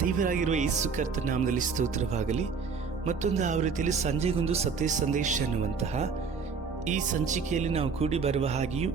ದೇವರಾಗಿರುವ ಯೇಸು ಕರ್ತನ ನಾಮದಲ್ಲಿ ಸ್ತೋತ್ರವಾಗಲಿ. ಮತ್ತೊಂದು ರೀತಿಯಲ್ಲಿ ಸಂಜೆಗೊಂದು ಸತ್ಯ ಸಂದೇಶ ಅನ್ನುವಂತಹ ಈ ಸಂಚಿಕೆಯಲ್ಲಿ ನಾವು ಕೂಡಿ ಬರುವ ಹಾಗೆಯೂ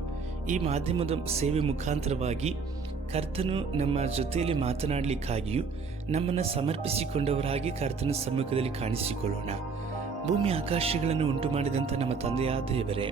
ಈ ಮಾಧ್ಯಮದ ಸೇವೆ ಮುಖಾಂತರವಾಗಿ ಕರ್ತನು ನಮ್ಮ ಜೊತೆಯಲ್ಲಿ ಮಾತನಾಡಲಿಕ್ಕಾಗಿಯೂ ನಮ್ಮನ್ನು ಸಮರ್ಪಿಸಿಕೊಂಡವರಾಗಿ ಕರ್ತನ ಸಮ್ಮುಖದಲ್ಲಿ ಕಾಣಿಸಿಕೊಳ್ಳೋಣ. ಭೂಮಿ ಆಕಾಶಗಳನ್ನು ಉಂಟು ಮಾಡಿದಂಥ ನಮ್ಮ ತಂದೆಯಾದ ದೇವರೇ,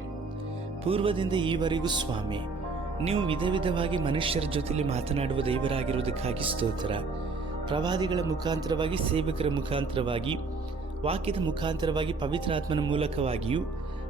ಪೂರ್ವದಿಂದ ಈವರೆಗೂ ಸ್ವಾಮಿ, ನೀವು ವಿಧ ವಿಧವಾಗಿ ಮನುಷ್ಯರ ಜೊತೆಯಲ್ಲಿ ಮಾತನಾಡುವ ದೇವರಾಗಿರುವುದಕ್ಕಾಗಿ ಸ್ತೋತ್ರ. ಪ್ರವಾದಿಗಳ ಮುಖಾಂತರವಾಗಿ, ಸೇವಕರ ಮುಖಾಂತರವಾಗಿ, ವಾಕ್ಯದ ಮುಖಾಂತರವಾಗಿ ಪವಿತ್ರಾತ್ಮನ ಮೂಲಕವಾಗಿಯೂ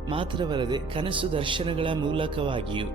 ಮಾತ್ರವಲ್ಲದೆ ಕನಸು ದರ್ಶನಗಳ ಮೂಲಕವಾಗಿಯೂ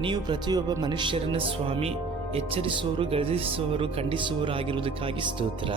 ನೀವು ಪ್ರತಿಯೊಬ್ಬ ಮನುಷ್ಯರನ್ನ ಸ್ವಾಮಿ ಎಚ್ಚರಿಸುವವರು ಗರ್ಜಿಸುವವರು ಖಂಡಿಸುವವರು ಆಗಿರುವುದಕ್ಕಾಗಿ ಸ್ತೋತ್ರ.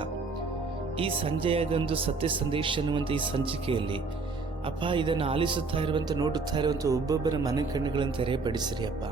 ಈ ಸಂಜೆಯಾಗೊಂದು ಸತ್ಯ ಸಂದೇಶ ಅನ್ನುವಂಥ ಈ ಸಂಚಿಕೆಯಲ್ಲಿ, ಅಪ್ಪ ಇದನ್ನು ಆಲಿಸುತ್ತಾ ಇರುವಂಥ ನೋಡುತ್ತಾ ಇರುವಂಥ ಒಬ್ಬೊಬ್ಬರ ಮನೆ ಕಣ್ಣುಗಳನ್ನು ತೆರೆಯಪಡಿಸಿರಿ ಅಪ್ಪ.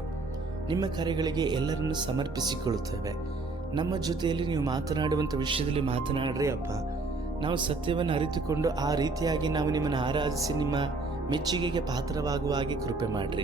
ನಿಮ್ಮ ಕಾರ್ಯಗಳಿಗೆ ಎಲ್ಲರನ್ನು ಸಮರ್ಪಿಸಿಕೊಳ್ಳುತ್ತೇವೆ. ನಮ್ಮ ಜೊತೆಯಲ್ಲಿ ನೀವು ಮಾತನಾಡುವಂಥ ವಿಷಯದಲ್ಲಿ ಮಾತನಾಡ್ರಿ ಅಪ್ಪ. ನಾವು ಸತ್ಯವನ್ನು ಅರಿತುಕೊಂಡು ಆ ರೀತಿಯಾಗಿ ನಾವು ನಿಮ್ಮನ್ನು ಆರಾಧಿಸಿ ನಿಮ್ಮ ಮೆಚ್ಚುಗೆಗೆ ಪಾತ್ರವಾಗುವ ಹಾಗೆ ಕೃಪೆ ಮಾಡ್ರಿ.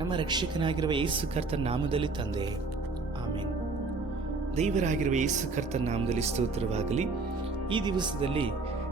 ನಮ್ಮ ರಕ್ಷಕನಾಗಿರುವ ಯೇಸು ಕರ್ತನ ನಾಮದಲ್ಲಿ ತಂದೆ. ಆಮೇನ್. ದೈವರಾಗಿರುವ ಯೇಸು ಕರ್ತನ ನಾಮದಲ್ಲಿ ಸ್ತೋತ್ರವಾಗಲಿ. ಈ ದಿವಸದಲ್ಲಿ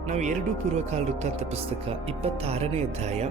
ನಾವು ಎರಡು ಪೂರ್ವಕಾಲ ವೃತ್ತಾಂತ ಪುಸ್ತಕ ಇಪ್ಪತ್ತಾರನೇ ಅಧ್ಯಾಯ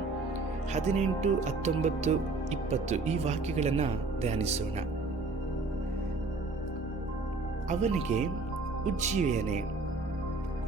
ಹದಿನೆಂಟು ಹತ್ತೊಂಬತ್ತು ಇಪ್ಪತ್ತು ಈ ವಾಕ್ಯಗಳನ್ನು ಧ್ಯಾನಿಸೋಣ. ಅವನಿಗೆ, ಉಜ್ಜೀವೇನೆ,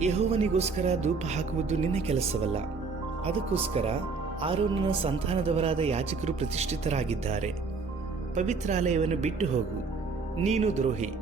ಯಹೋವನಿಗೋಸ್ಕರ ಧೂಪ ಹಾಕುವುದು ನಿನ್ನ ಕೆಲಸವಲ್ಲ. ಅದಕ್ಕೋಸ್ಕರ ಆರೋನನ ಸಂತಾನದವರಾದ ಯಾಜಕರು ಪ್ರತಿಷ್ಠಿತರಾಗಿದ್ದಾರೆ. ಪವಿತ್ರಾಲಯವನ್ನು ಬಿಟ್ಟು ಹೋಗು. ನೀನು ದ್ರೋಹಿ.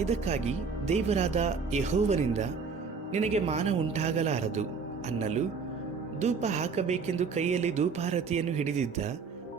ಇದಕ್ಕಾಗಿ ದೇವರಾದ ಯಹೋವನಿಂದ ನಿನಗೆ ಮಾನ ಉಂಟಾಗಲಾರದು. ಅನ್ನಲು ಧೂಪ ಹಾಕಬೇಕೆಂದು ಕೈಯಲ್ಲಿ ಧೂಪಾರತಿಯನ್ನು ಹಿಡಿದಿದ್ದ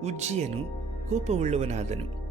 ಉಜ್ಜಿಯನು ಕೋಪವುಳ್ಳವನಾದನು.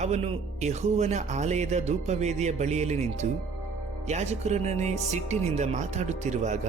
ಅವನು ಯಹೋವನ ಆಲಯದ ಧೂಪವೇದಿಯ ಬಳಿಯಲ್ಲಿ ನಿಂತು ಯಾಜಕರೊಡನೆ ಸಿಟ್ಟಿನಿಂದ ಮಾತಾಡುತ್ತಿರುವಾಗ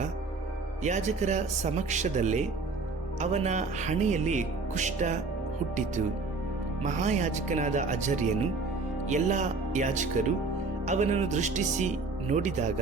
ಯಾಜಕರ ಸಮಕ್ಷದಲ್ಲೇ ಅವನ ಹಣೆಯಲ್ಲಿ ಕುಷ್ಠ ಹುಟ್ಟಿತು. ಮಹಾಯಾಜಕನಾದ ಅಜರ್ಯನು ಎಲ್ಲ ಯಾಜಕರು ಅವನನ್ನು ದೃಷ್ಟಿಸಿ ನೋಡಿದಾಗ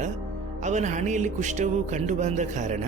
ಅವನ ಹಣೆಯಲ್ಲಿ ಕುಷ್ಠವು ಕಂಡುಬಂದ ಕಾರಣ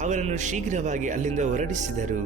ಅವನನ್ನು ಶೀಘ್ರವಾಗಿ ಅಲ್ಲಿಂದ ಹೊರಡಿಸಿದರು.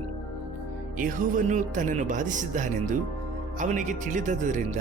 ಯಹೋವನ್ನು ತನ್ನನ್ನು ಬಾಧಿಸಿದ್ದಾನೆಂದು ಅವನಿಗೆ ತಿಳಿದದರಿಂದ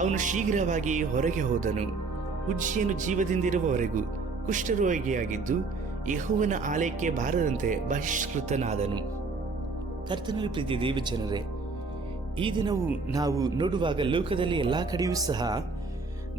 ಅವನು ಶೀಘ್ರವಾಗಿ ಹೊರಗೆ ಹೋದನು. ಉಜ್ಜಿಯನು ಜೀವದಿಂದಿರುವವರೆಗೂ ಕುಷ್ಠರೋಗಿಯಾಗಿದ್ದು ಯೆಹೋವನ ಆಲಯಕ್ಕೆ ಬಾರದಂತೆ ಬಹಿಷ್ಕೃತನಾದನು. ಕರ್ತನಲ್ಲಿ ಪ್ರೀತಿ ದೇವ ಜನರೇ ಈ ದಿನವು ನಾವು ನೋಡುವಾಗ ಲೋಕದಲ್ಲಿ ಎಲ್ಲಾ ಕಡೆಯೂ ಸಹ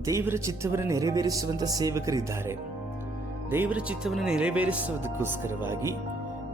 ದೇವರ ಚಿತ್ತವನ್ನು ನೆರವೇರಿಸುವಂಥ ಸೇವಕರಿದ್ದಾರೆ. ದೇವರ ಚಿತ್ತವನ್ನು ನೆರವೇರಿಸುವುದಕ್ಕೋಸ್ಕರವಾಗಿ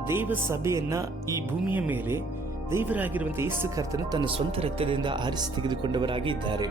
ದೇವ ಸಭೆಯನ್ನು ಈ ಭೂಮಿಯ ಮೇಲೆ ದೇವರಾಗಿರುವಂತ ಯೇಸು ಕರ್ತನು ತನ್ನ ಸ್ವಂತ ರಕ್ತದಿಂದ ಆರಿಸಿ ತೆಗೆದುಕೊಂಡವರಾಗಿದ್ದಾರೆ.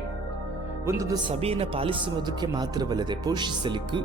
ಒಂದೊಂದು ಸಭೆಯನ್ನು ಪಾಲಿಸುವುದಕ್ಕೆ ಮಾತ್ರವಲ್ಲದೆ ಪೋಷಿಸಲಿಕ್ಕೂ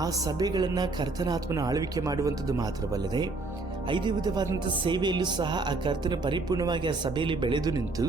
ಆ ಸಭೆಗಳನ್ನು ಕರ್ತನಾತ್ಮನ ಆಳ್ವಿಕೆ ಮಾಡುವಂಥದ್ದು ಮಾತ್ರವಲ್ಲದೆ ಐದು ವಿಧವಾದಂಥ ಸೇವೆಯಲ್ಲೂ ಸಹ ಆ ಕರ್ತನ ಪರಿಪೂರ್ಣವಾಗಿ ಆ ಸಭೆಯಲ್ಲಿ ಬೆಳೆದು ನಿಂತು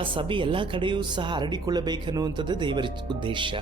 ಆ ಸಭೆ ಎಲ್ಲ ಕಡೆಯೂ ಸಹ ಹರಡಿಕೊಳ್ಳಬೇಕನ್ನುವಂಥದ್ದು ದೇವರ ಉದ್ದೇಶ.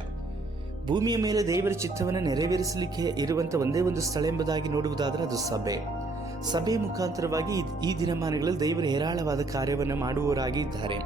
ಭೂಮಿಯ ಮೇಲೆ ದೇವರ ಚಿತ್ತವನ್ನು ನೆರವೇರಿಸಲಿಕ್ಕೆ ಇರುವಂಥ ಒಂದೇ ಒಂದು ಸ್ಥಳ ಎಂಬುದಾಗಿ ನೋಡುವುದಾದರೆ ಅದು ಸಭೆ. ಸಭೆಯ ಮುಖಾಂತರವಾಗಿ ಈ- ದಿನಮಾನಗಳಲ್ಲಿ ದೇವರು ಹೇರಾಳವಾದ ಕಾರ್ಯವನ್ನು ಮಾಡುವವರಾಗಿ ಇದ್ದಾರೆ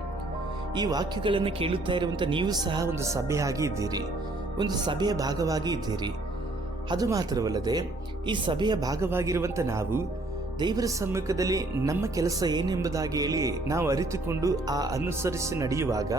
ಈ ವಾಕ್ಯಗಳನ್ನು ಕೇಳುತ್ತಾ ಇರುವಂಥ ನೀವು ಸಹ ಒಂದು ಸಭೆಯಾಗಿ ಇದ್ದೀರಿ. ಒಂದು ಸಭೆಯ ಭಾಗವಾಗಿ ಇದ್ದೀರಿ. ಅದು ಮಾತ್ರವಲ್ಲದೆ ಈ ಸಭೆಯ ಭಾಗವಾಗಿರುವಂತ ನಾವು ದೇವರ ಸಮ್ಮುಖದಲ್ಲಿ ನಮ್ಮ ಕೆಲಸ ಏನೆಂಬುದಾಗಿ ಹೇಳಿ ನಾವು ಅರಿತುಕೊಂಡು ಆ ಅನುಸರಿಸಿ ನಡೆಯುವಾಗ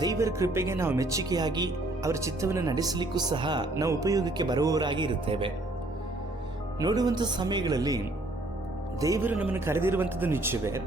ದೇವರ ಕೃಪೆಗೆ ನಾವು ಮೆಚ್ಚುಗೆಯಾಗಿ ಅವರ ಚಿತ್ತವನ್ನು ನಡೆಸಲಿಕ್ಕೂ ಸಹ ನಾವು ಉಪಯೋಗಕ್ಕೆ ಬರುವವರಾಗಿ ಇರುತ್ತೇವೆ. ನೋಡುವಂಥ ಸಮಯಗಳಲ್ಲಿ ದೇವರು ನಮ್ಮನ್ನು ಕರೆದಿರುವಂಥದ್ದು ನಿಜವೇ.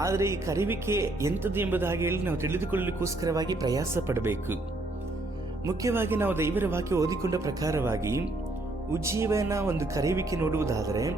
ಆದರೆ ಈ ಕರೆವಿಕೆ ಎಂಥದ್ದು ಎಂಬುದಾಗಿ ಹೇಳಿ ನಾವು ತಿಳಿದುಕೊಳ್ಳಲಿಕ್ಕೋಸ್ಕರವಾಗಿ ಪ್ರಯಾಸ ಪಡಬೇಕು. ಮುಖ್ಯವಾಗಿ ನಾವು ದೇವರ ವಾಕ್ಯ ಓದಿಕೊಂಡ ಪ್ರಕಾರವಾಗಿ, ಉಜ್ಜೀವನ ಒಂದು ಕರೆಯುವಿಕೆ ನೋಡುವುದಾದರೆ,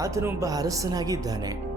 ಆತನು ಒಬ್ಬ ಅರಸನಾಗಿ ಇದ್ದಾನೆ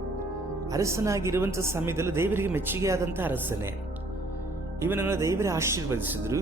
ಅರಸನಾಗಿರುವಂಥ ಸಮಯದಲ್ಲಿ ದೇವರಿಗೆ ಮೆಚ್ಚುಗೆಯಾದಂಥ ಅರಸನೇ. ಇವನನ್ನು ದೇವರೇ ಆಶೀರ್ವದಿಸಿದ್ರು.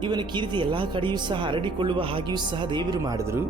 ಇವನ ಕೀರ್ತಿ ಎಲ್ಲ ಕಡೆಯೂ ಸಹ ಹರಡಿಕೊಳ್ಳುವ ಹಾಗೆಯೂ ಸಹ ದೇವರು ಮಾಡಿದ್ರು.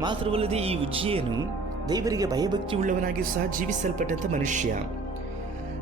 ಮಾತ್ರವಲ್ಲದೆ ಈ ಉಜ್ಜಿಯನು ದೇವರಿಗೆ ಭಯಭಕ್ತಿ ಉಳ್ಳವನಾಗಿ ಸಹ ಜೀವಿಸಲ್ಪಟ್ಟಂಥ ಮನುಷ್ಯ.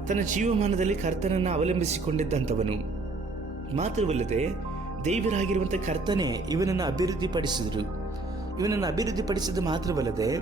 ತನ್ನ ಜೀವಮಾನದಲ್ಲಿ ಕರ್ತನನ್ನು ಅವಲಂಬಿಸಿಕೊಂಡಿದ್ದಂಥವನು. ಮಾತ್ರವಲ್ಲದೆ, ದೇವರಾಗಿರುವಂಥ ಕರ್ತನೆ ಇವನನ್ನು ಅಭಿವೃದ್ಧಿಪಡಿಸಿದರು. ಇವನನ್ನು ಅಭಿವೃದ್ಧಿಪಡಿಸಿದ್ದು ಮಾತ್ರವಲ್ಲದೆ,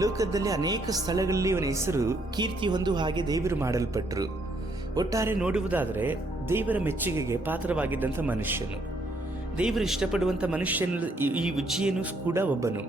ಲೋಕದಲ್ಲಿ ಅನೇಕ ಸ್ಥಳಗಳಲ್ಲಿ ಇವನ ಹೆಸರು ಕೀರ್ತಿ ಹೊಂದುವ ಹಾಗೆ ದೇವರು ಮಾಡಲ್ಪಟ್ಟರು. ಒಟ್ಟಾರೆ ನೋಡುವುದಾದರೆ, ದೇವರ ಮೆಚ್ಚುಗೆಗೆ ಪಾತ್ರವಾಗಿದ್ದಂಥ ಮನುಷ್ಯನು. ದೇವರು ಇಷ್ಟಪಡುವಂಥ ಮನುಷ್ಯನ ಈ- ಉಜ್ಜಿಯನು ಕೂಡ ಒಬ್ಬನು.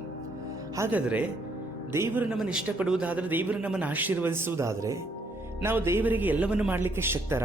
ಹಾಗಾದರೆ ದೇವರು ನಮ್ಮನ್ನು ಇಷ್ಟಪಡುವುದಾದರೆ, ದೇವರು ನಮ್ಮನ್ನು ಆಶೀರ್ವದಿಸುವುದಾದರೆ, ನಾವು ದೇವರಿಗೆ ಎಲ್ಲವನ್ನು ಮಾಡಲಿಕ್ಕೆ ಶಕ್ತರ?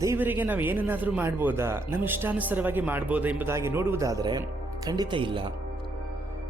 ದೇವರಿಗೆ ನಾವು ಏನನ್ನಾದರೂ ಮಾಡ್ಬೋದಾ? ನಮ್ಮ ಇಷ್ಟಾನುಸಾರವಾಗಿ ಮಾಡ್ಬೋದಾ ಎಂಬುದಾಗಿ ನೋಡುವುದಾದರೆ ಖಂಡಿತ ಇಲ್ಲ.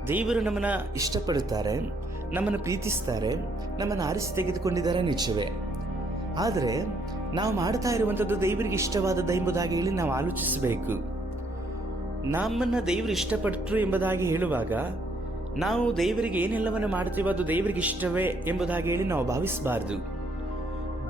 ದೇವರು ನಮ್ಮನ್ನು ಇಷ್ಟಪಡುತ್ತಾರೆ, ನಮ್ಮನ್ನು ಪ್ರೀತಿಸ್ತಾರೆ, ನಮ್ಮನ್ನು ಆರಿಸಿ ತೆಗೆದುಕೊಂಡಿದ್ದಾರೆ ನಿಜವೇ. ಆದರೆ, ನಾವು ಮಾಡ್ತಾ ಇರುವಂಥದ್ದು ದೇವರಿಗೆ ಇಷ್ಟವಾದದ್ದು ಎಂಬುದಾಗಿ ಹೇಳಿ ನಾವು ಆಲೋಚಿಸಬೇಕು. ನಮ್ಮನ್ನು ದೇವರು ಇಷ್ಟಪಟ್ಟರು ಎಂಬುದಾಗಿ ಹೇಳುವಾಗ ನಾವು ದೇವರಿಗೆ ಏನೆಲ್ಲವನ್ನು ಮಾಡ್ತೀವೋ ಅದು ದೇವರಿಗೆ ಇಷ್ಟವೇ ಎಂಬುದಾಗಿ ಹೇಳಿ ನಾವು ಭಾವಿಸಬಾರದು.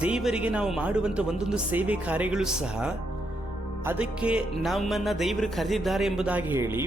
ದೇವರಿಗೆ ನಾವು ಮಾಡುವಂಥ ಒಂದೊಂದು ಸೇವೆ ಕಾರ್ಯಗಳು ಸಹ ಅದಕ್ಕೆ ನಮ್ಮನ್ನು ದೇವರು ಕರೆದಿದ್ದಾರೆ ಎಂಬುದಾಗಿ ಹೇಳಿ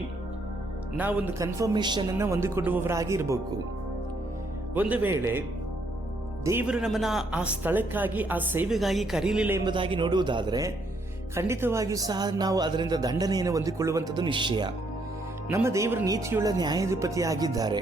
ನಾವೊಂದು ಕನ್ಫರ್ಮೇಷನನ್ನು ಹೊಂದಿಕೊಳ್ಳುವವರಾಗಿ ಇರಬೇಕು. ಒಂದು ವೇಳೆ ದೇವರು ನಮ್ಮನ್ನು ಆ ಸ್ಥಳಕ್ಕಾಗಿ, ಆ ಸೇವೆಗಾಗಿ ಕರೀಲಿಲ್ಲ ಎಂಬುದಾಗಿ ನೋಡುವುದಾದರೆ ಖಂಡಿತವಾಗಿಯೂ ಸಹ ನಾವು ಅದರಿಂದ ದಂಡನೆಯನ್ನು ಹೊಂದಿಕೊಳ್ಳುವಂಥದ್ದು ನಿಶ್ಚಯ. ನಮ್ಮ ದೇವರು ನೀತಿಯುಳ್ಳ ನ್ಯಾಯಾಧಿಪತಿ ಆಗಿದ್ದಾರೆ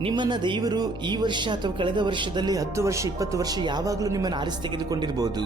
ನಿಮ್ಮನ್ನ ದೇವರು ಈ ವರ್ಷ ಅಥವಾ ಕಳೆದ ವರ್ಷದಲ್ಲಿ ಹತ್ತು ವರ್ಷ, ಇಪ್ಪತ್ತು ವರ್ಷ ಯಾವಾಗಲೂ ನಿಮ್ಮನ್ನು ಆರಿಸಿ ತೆಗೆದುಕೊಂಡಿರ್ಬೋದು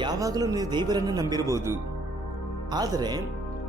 ಯಾವಾಗಲೂ ನೀವು ದೇವರನ್ನು ನಂಬಿರಬಹುದು. ಆದರೆ,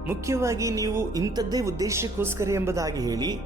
ಮುಖ್ಯವಾಗಿ ನೀವು ಇಂಥದ್ದೇ ಉದ್ದೇಶಕ್ಕೋಸ್ಕರ ಎಂಬುದಾಗಿ ಹೇಳಿ,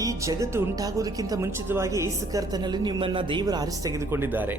ಈ ಜಗತ್ತು ಉಂಟಾಗುವುದಕ್ಕಿಂತ ಮುಂಚಿತವಾಗಿ ಯೇಸು ಕರ್ತನಲ್ಲಿ ನಿಮ್ಮನ್ನ ದೇವರು ಆರಿಸಿ ತೆಗೆದುಕೊಂಡಿದ್ದಾರೆ.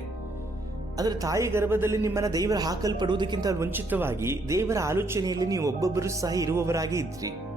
ಅದರ ತಾಯಿ ಗರ್ಭದಲ್ಲಿ ನಿಮ್ಮನ್ನ ದೇವರು ಹಾಕಲ್ಪಡುವುದಕ್ಕಿಂತ ಮುಂಚಿತವಾಗಿ ದೇವರ ಆಲೋಚನೆಯಲ್ಲಿ ನೀವು ಒಬ್ಬೊಬ್ಬರು ಸಹ ಇರುವವರಾಗಿ ಇದ್ರಿ.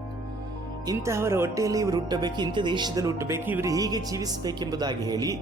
ಇಂತಹವರ ಹೊಟ್ಟೆಯಲ್ಲಿ ಇವರು ಹುಟ್ಟಬೇಕು, ಇಂಥ ದೇಶದಲ್ಲಿ ಹುಟ್ಟಬೇಕು, ಇವರು ಹೀಗೆ ಜೀವಿಸಬೇಕೆಂಬುದಾಗಿ ಹೇಳಿ,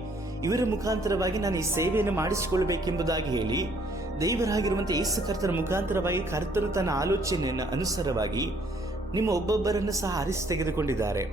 ಇವರ ಮುಖಾಂತರವಾಗಿ ನಾನು ಈ ಸೇವೆಯನ್ನು ಮಾಡಿಸಿಕೊಳ್ಳಬೇಕೆಂಬುದಾಗಿ ಹೇಳಿ ದೈವರಾಗಿರುವಂತೆ ಯೇಸು ಕರ್ತನ ಮುಖಾಂತರವಾಗಿ ಕರ್ತರು ತನ್ನ ಆಲೋಚನೆಯನ್ನು ಅನುಸಾರವಾಗಿ ನಿಮ್ಮ ಒಬ್ಬೊಬ್ಬರನ್ನು ಸಹ ಆರಿಸಿ ತೆಗೆದುಕೊಂಡಿದ್ದಾರೆ.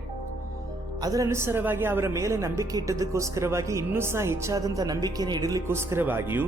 ಅದರ ಅನುಸಾರವಾಗಿ ಅವರ ಮೇಲೆ ನಂಬಿಕೆ ಇಟ್ಟದಕ್ಕೋಸ್ಕರವಾಗಿ ಇನ್ನೂ ಸಹ ಹೆಚ್ಚಾದಂಥ ನಂಬಿಕೆಯನ್ನು ಇಡಲಿಕ್ಕೋಸ್ಕರವಾಗಿಯೂ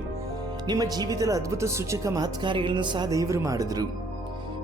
ನಿಮ್ಮ ಜೀವಿತದ ಅದ್ಭುತ ಸೂಚಕ ಮಹತ್ಕಾರ್ಯಗಳನ್ನು ಸಹ ದೇವರು ಮಾಡಿದರು.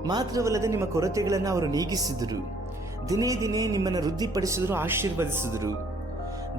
ಮಾತ್ರವಲ್ಲದೆ ನಿಮ್ಮ ಕೊರತೆಗಳನ್ನು ಅವರು ನೀಗಿಸಿದರು. ದಿನೇ ದಿನೇ ನಿಮ್ಮನ್ನು ವೃದ್ಧಿಪಡಿಸಿದ್ರು, ಆಶೀರ್ವದಿಸಿದರು.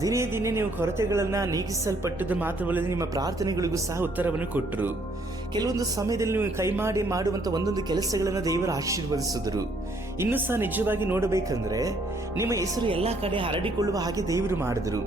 ದಿನೇ ದಿನೇ ನೀವು ಕೊರತೆಗಳನ್ನು ನೀಗಿಸಲ್ಪಟ್ಟದ್ದು ಮಾತ್ರವಲ್ಲದೆ ನಿಮ್ಮ ಪ್ರಾರ್ಥನೆಗಳಿಗೂ ಸಹ ಉತ್ತರವನ್ನು ಕೊಟ್ಟರು ಕೆಲವೊಂದು ಸಮಯದಲ್ಲಿ ನೀವು ಕೈ ಮಾಡಿ ಮಾಡುವಂತ ಒಂದೊಂದು ಕೆಲಸಗಳನ್ನು ದೇವರು ಆಶೀರ್ವದಿಸಿದರು. ಇನ್ನು ಸಹ ನಿಜವಾಗಿ ನೋಡಬೇಕಂದ್ರೆ, ನಿಮ್ಮ ಹೆಸರು ಎಲ್ಲ ಕಡೆ ಹರಡಿಕೊಳ್ಳುವ ಹಾಗೆ ದೇವರು ಮಾಡಿದರು.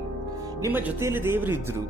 ನಿಮ್ಮ ಜೊತೆಯಲ್ಲಿ ದೇವರು ಇದ್ದರು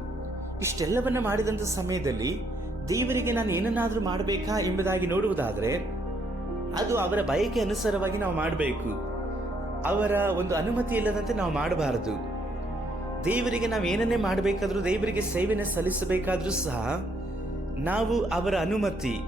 ಇಷ್ಟೆಲ್ಲವನ್ನ ಮಾಡಿದಂಥ ಸಮಯದಲ್ಲಿ ದೇವರಿಗೆ ನಾನು ಏನನ್ನಾದರೂ ಮಾಡಬೇಕಾ ಎಂಬುದಾಗಿ ನೋಡುವುದಾದರೆ, ಅದು ಅವರ ಬಯಕೆ ಅನುಸಾರವಾಗಿ ನಾವು ಮಾಡಬೇಕು. ಅವರ ಒಂದು ಅನುಮತಿ ಇಲ್ಲದಂತೆ ನಾವು ಮಾಡಬಾರದು. ದೇವರಿಗೆ ನಾವು ಏನನ್ನೇ ಮಾಡಬೇಕಾದ್ರೂ, ದೇವರಿಗೆ ಸೇವೆಯನ್ನು ಸಲ್ಲಿಸಬೇಕಾದ್ರೂ ಸಹ ನಾವು ಅವರ ಅನುಮತಿ.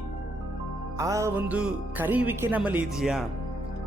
ಆ ಒಂದು ಕರೆಯುವಿಕೆ ನಮ್ಮಲ್ಲಿ ಇದೆಯಾ?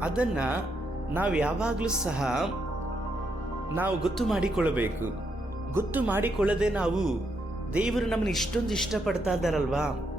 ಅದನ್ನ ನಾವು ಯಾವಾಗಲೂ ಸಹ ನಾವು ಗೊತ್ತು ಮಾಡಿಕೊಳ್ಳಬೇಕು. ಗೊತ್ತು ಮಾಡಿಕೊಳ್ಳದೆ ನಾವು ದೇವರು ನಮ್ಮನ್ನು ಇಷ್ಟೊಂದು ಇಷ್ಟಪಡ್ತಾ ಇದ್ದಾರಲ್ವಾ?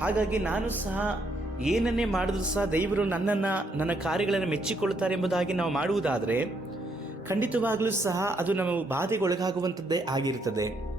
ಹಾಗಾಗಿ ನಾನು ಸಹ ಏನನ್ನೇ ಮಾಡಿದ್ರು ಸಹ ದೇವರು ನನ್ನನ್ನು, ನನ್ನ ಕಾರ್ಯಗಳನ್ನು ಮೆಚ್ಚಿಕೊಳ್ಳುತ್ತಾರೆ ಎಂಬುದಾಗಿ ನಾವು ಮಾಡುವುದಾದರೆ, ಖಂಡಿತವಾಗಲೂ ಸಹ ಅದು ನಮ್ಮ ಬಾಧೆಗೊಳಗಾಗುವಂಥದ್ದೇ ಆಗಿರುತ್ತದೆ.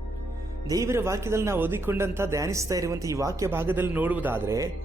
ದೇವರ ವಾಕ್ಯದಲ್ಲಿ ನಾವು ಓದಿಕೊಂಡಂತ ಧ್ಯಾನಿಸ್ತಾ ಇರುವಂತ ಈ ವಾಕ್ಯ ಭಾಗದಲ್ಲಿ ನೋಡುವುದಾದರೆ,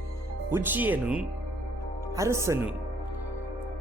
ಉಜ್ಜಿಯನು ಅರಸನು.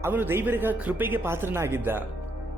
ಅವನು ದೇವರ ಕೃಪೆಗೆ ಪಾತ್ರನಾಗಿದ್ದ.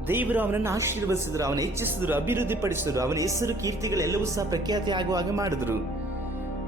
ದೇವರು ಅವನನ್ನು ಆಶೀರ್ವದಿಸಿದರು, ಅವನ ಹೆಚ್ಚಿಸಿದ್ರು, ಅಭಿವೃದ್ಧಿಪಡಿಸಿದರು, ಅವನ ಹೆಸರು, ಕೀರ್ತಿಗಳೆಲ್ಲವೂ ಸಹ ಪ್ರಖ್ಯಾತಿ ಆಗುವ ಹಾಗೆ ಮಾಡಿದ್ರು.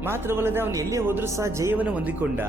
ಮಾತ್ರವಲ್ಲದೆ ಅವನು ಎಲ್ಲೇ ಹೋದರೂ ಸಹ ಜಯವನ್ನು ಹೊಂದಿಕೊಂಡ.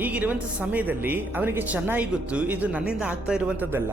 ಈಗಿರುವಂಥ ಸಮಯದಲ್ಲಿ ಅವನಿಗೆ ಚೆನ್ನಾಗಿ ಗೊತ್ತು, ಇದು ನನ್ನಿಂದ ಆಗ್ತಾ ಇರುವಂಥದ್ದಲ್ಲ.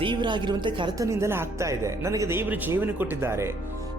ದೇವರಾಗಿರುವಂಥ ಕರ್ತನಿಂದಲೇ ಆಗ್ತಾ ಇದೆ. ನನಗೆ ದೇವರು ಜೀವನ ಕೊಟ್ಟಿದ್ದಾರೆ.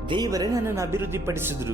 ದೇವರೇ ನನ್ನನ್ನು ಅಭಿವೃದ್ಧಿಪಡಿಸಿದ್ರು.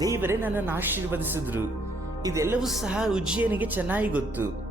ದೇವರೇ ನನ್ನನ್ನು ಆಶೀರ್ವದಿಸಿದ್ರು. ಇದೆಲ್ಲವೂ ಸಹ ಉಜ್ಜಯನಿಗೆ ಚೆನ್ನಾಗಿ ಗೊತ್ತು.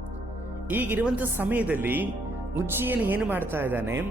ಈಗಿರುವಂಥ ಸಮಯದಲ್ಲಿ ಉಜ್ಜಯನ ಏನು ಮಾಡ್ತಾ ಇದ್ದಾನೆ?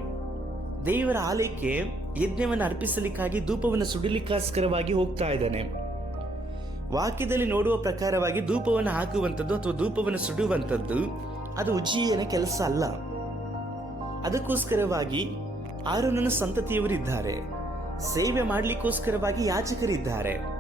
ದೇವರ ಆಲಯಕ್ಕೆ ಯಜ್ಞವನ್ನು ಅರ್ಪಿಸಲಿಕ್ಕಾಗಿ ಧೂಪವನ್ನು ಸುಡಲಿಕ್ಕೋಸ್ಕರವಾಗಿ ಹೋಗ್ತಾ ಇದ್ದಾನೆ. ವಾಕ್ಯದಲ್ಲಿ ನೋಡುವ ಪ್ರಕಾರವಾಗಿ ಧೂಪವನ್ನು ಹಾಕುವಂಥದ್ದು ಅಥವಾ ಧೂಪವನ್ನು ಸುಡುವಂಥದ್ದು, ಅದು ಉಜ್ಜೀಯನ ಕೆಲಸ ಅಲ್ಲ. ಅದಕ್ಕೋಸ್ಕರವಾಗಿ ಆರೋನನ ಸಂತತಿಯವರಿದ್ದಾರೆ. ಸೇವೆ ಮಾಡಲಿಕ್ಕೋಸ್ಕರವಾಗಿ ಯಾಜಕರಿದ್ದಾರೆ.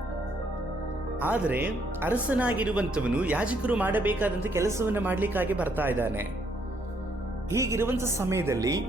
ಆದರೆ ಅರಸನಾಗಿರುವಂಥವನು ಯಾಜಕರು ಮಾಡಬೇಕಾದಂತ ಕೆಲಸವನ್ನು ಮಾಡಲಿಕ್ಕಾಗಿ ಬರ್ತಾ ಇದ್ದಾನೆ. ಹೀಗಿರುವಂತ ಸಮಯದಲ್ಲಿ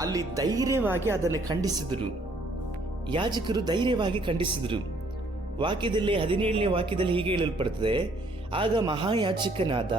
ಅಲ್ಲಿ ಧೈರ್ಯವಾಗಿ ಅದನ್ನು ಖಂಡಿಸಿದರು. ಯಾಜಕರು ಧೈರ್ಯವಾಗಿ ಖಂಡಿಸಿದರು. ವಾಕ್ಯದಲ್ಲಿ ಹದಿನೇಳನೇ ವಾಕ್ಯದಲ್ಲಿ ಹೀಗೆ ಹೇಳಲ್ಪಡುತ್ತದೆ. ಆಗ ಮಹಾಯಾಜಕನಾದ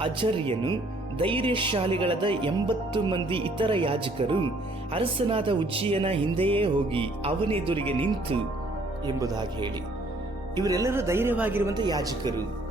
ಅಜರ್ಯನು ಧೈರ್ಯಶಾಲಿಗಳಾದ ಎಂಬತ್ತು ಮಂದಿ ಇತರ ಯಾಜಕರು ಅರಸನಾದ ಉಜ್ಜಿಯನ ಹಿಂದೆಯೇ ಹೋಗಿ ಅವನೆದುರಿಗೆ ನಿಂತು ಎಂಬುದಾಗಿ ಹೇಳಿ. ಇವರೆಲ್ಲರೂ ಧೈರ್ಯವಾಗಿರುವಂತ ಯಾಜಕರು.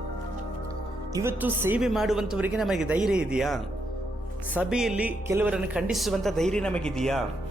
ಇವತ್ತು ಸೇವೆ ಮಾಡುವಂತವರಿಗೆ ನಮಗೆ ಧೈರ್ಯ ಇದೆಯಾ? ಸಭೆಯಲ್ಲಿ ಕೆಲವರನ್ನು ಖಂಡಿಸುವಂತ ಧೈರ್ಯ ನಮಗಿದೆಯಾ?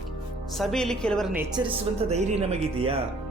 ಸಭೆಯಲ್ಲಿ ಕೆಲವರನ್ನು ಎಚ್ಚರಿಸುವಂತ ಧೈರ್ಯ ನಮಗಿದೆಯಾ?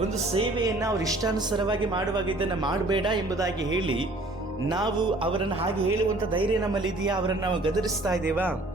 ಒಂದು ಸೇವೆಯನ್ನು ಅವರು ಇಷ್ಟಾನುಸಾರವಾಗಿ ಮಾಡುವಾಗ ಇದನ್ನು ಮಾಡಬೇಡ ಎಂಬುದಾಗಿ ಹೇಳಿ ನಾವು ಅವರನ್ನು ಹಾಗೆ ಹೇಳುವಂಥ ಧೈರ್ಯ ನಮ್ಮಲ್ಲಿ ಇದೆಯಾ? ಅವರನ್ನು ನಾವು ಗದರಿಸ್ತಾ ಇದ್ದೇವಾ?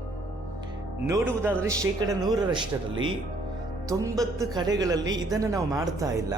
ನೋಡುವುದಾದರೆ ಶೇಕಡ ನೂರರಷ್ಟರಲ್ಲಿ ತೊಂಬತ್ತು ಕಡೆಗಳಲ್ಲಿ ಇದನ್ನು ನಾವು ಮಾಡ್ತಾ ಇಲ್ಲ.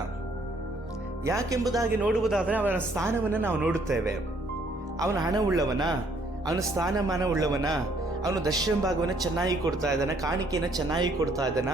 ಯಾಕೆಂಬುದಾಗಿ ನೋಡುವುದಾದರೆ ಅವನ ಸ್ಥಾನವನ್ನು ನಾವು ನೋಡುತ್ತೇವೆ. ಅವನ ಹಣವುಳ್ಳವನ ಅವನ ಸ್ಥಾನಮಾನ ಉಳ್ಳವನ, ಅವನು ದಶಂಭಾಗವನ್ನು ಚೆನ್ನಾಗಿ ಕೊಡ್ತಾ ಇದ್ದಾನೆ, ಕಾಣಿಕೆಯನ್ನು ಚೆನ್ನಾಗಿ ಕೊಡ್ತಾ ಇದ್ದಾನ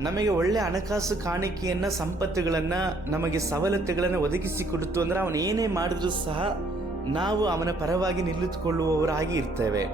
ನಮಗೆ ಒಳ್ಳೆ ಹಣಕಾಸು ಕಾಣಿಕೆಯನ್ನ, ಸಂಪತ್ತುಗಳನ್ನ, ನಮಗೆ ಸವಲತ್ತುಗಳನ್ನು ಒದಗಿಸಿ ಕೊಡುತ್ತು ಅಂದ್ರೆ ಅವನು ಏನೇ ಮಾಡಿದ್ರೂ ಸಹ ನಾವು ಅವನ ಪರವಾಗಿ ನಿಲ್ಲುತ್ತುಕೊಳ್ಳುವವರಾಗಿ ಇರ್ತೇವೆ.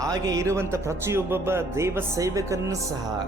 ಹಾಗೆ ಇರುವಂತ ಪ್ರತಿಯೊಬ್ಬೊಬ್ಬ ದೇವ ಸೇವಕರನ್ನು ಸಹ,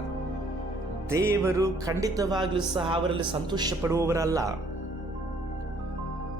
ದೇವರು ಖಂಡಿತವಾಗಲೂ ಸಹ ಅವರಲ್ಲಿ ಸಂತೋಷ ಪಡುವವರಲ್ಲ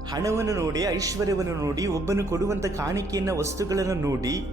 ಹಣವನ್ನು ನೋಡಿ, ಐಶ್ವರ್ಯವನ್ನು ನೋಡಿ, ಒಬ್ಬನು ಕೊಡುವಂತ ಕಾಣಿಕೆಯನ್ನ, ವಸ್ತುಗಳನ್ನು ನೋಡಿ,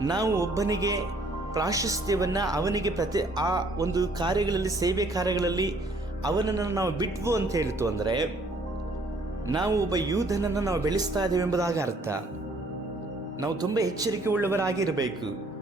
ನಾವು ಒಬ್ಬನಿಗೆ ಪ್ರಾಶಸ್ತ್ಯವನ್ನ ಅವನಿಗೆ ಪ್ರತಿ ಆ ಒಂದು ಕಾರ್ಯಗಳಲ್ಲಿ, ಸೇವೆ ಕಾರ್ಯಗಳಲ್ಲಿ ಅವನನ್ನು ನಾವು ಬಿಟ್ವು ಅಂತ ಹೇಳಿತು ಅಂದ್ರೆ, ನಾವು ಒಬ್ಬ ಯೂಧನನ್ನು ನಾವು ಬೆಳೆಸ್ತಾ ಇದ್ದೇವೆ ಎಂಬುದಾಗ ಅರ್ಥ. ನಾವು ತುಂಬಾ ಎಚ್ಚರಿಕೆ ಉಳ್ಳವರಾಗಿರಬೇಕು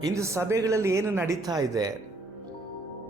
ಇಂದು ಸಭೆಗಳಲ್ಲಿ ಏನು ನಡೀತಾ ಇದೆ?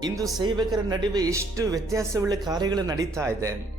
ಇಂದು ಸೇವಕರ ನಡುವೆ ಎಷ್ಟು ವ್ಯತ್ಯಾಸವುಳ್ಳ ಕಾರ್ಯಗಳು ನಡೀತಾ ಇದೆ?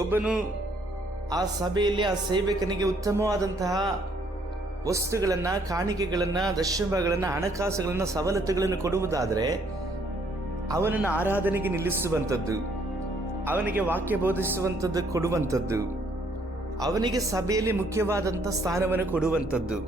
ಒಬ್ಬನು ಆ ಸಭೆಯಲ್ಲಿ ಆ ಸೇವಕನಿಗೆ ಉತ್ತಮವಾದಂತಹ ವಸ್ತುಗಳನ್ನ, ಕಾಣಿಕೆಗಳನ್ನು ದಶಂಭಗಳನ್ನು ಹಣಕಾಸುಗಳನ್ನು, ಸವಲತ್ತುಗಳನ್ನು ಕೊಡುವುದಾದರೆ ಅವನನ್ನು ಆರಾಧನೆಗೆ ನಿಲ್ಲಿಸುವಂಥದ್ದು, ಅವನಿಗೆ ವಾಕ್ಯ ಬೋಧಿಸುವಂಥದ್ದು ಕೊಡುವಂಥದ್ದು, ಅವನಿಗೆ ಸಭೆಯಲ್ಲಿ ಮುಖ್ಯವಾದಂಥ ಸ್ಥಾನವನ್ನು ಕೊಡುವಂಥದ್ದು,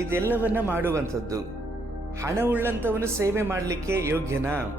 ಇದೆಲ್ಲವನ್ನ ಮಾಡುವಂಥದ್ದು. ಹಣವುಳ್ಳಂಥವನು ಸೇವೆ ಮಾಡಲಿಕ್ಕೆ ಯೋಗ್ಯನಾ?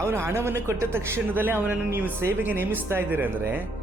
ಅವನು ಹಣವನ್ನು ಕೊಟ್ಟ ತಕ್ಷಣದಲ್ಲೇ ಅವನನ್ನು ನೀವು ಸೇವೆಗೆ ನೇಮಿಸ್ತಾ ಇದ್ದೀರಿ ಅಂದ್ರೆ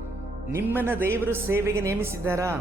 ನಿಮ್ಮನ್ನ ದೇವರು ಸೇವೆಗೆ ನೇಮಿಸಿದ್ದಾರಾ?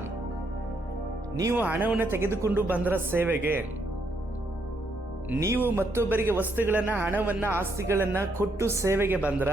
ನೀವು ಹಣವನ್ನು ತೆಗೆದುಕೊಂಡು ಬಂದರ ಸೇವೆಗೆ. ನೀವು ಮತ್ತೊಬ್ಬರಿಗೆ ವಸ್ತುಗಳನ್ನ, ಹಣವನ್ನ, ಆಸ್ತಿಗಳನ್ನ ಕೊಟ್ಟು ಸೇವೆಗೆ ಬಂದ್ರ.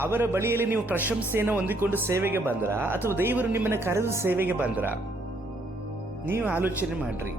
ಅವರ ಬಳಿಯಲ್ಲಿ ನೀವು ಪ್ರಶಂಸೆಯನ್ನು ಹೊಂದಿಕೊಂಡು ಸೇವೆಗೆ ಬಂದ್ರ, ಅಥವಾ ದೇವರು ನಿಮ್ಮನ್ನ ಕರೆದು ಸೇವೆಗೆ ಬಂದ್ರ? ನೀವು ಆಲೋಚನೆ ಮಾಡ್ರಿ.